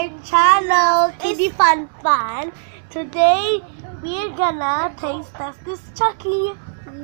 my channel, Kitty Fun Fun. Today, we're gonna taste test this Chuckie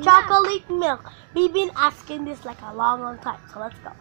chocolate milk. We've been asking this like a long, long time. So let's go.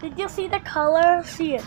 Did you see the color? See it.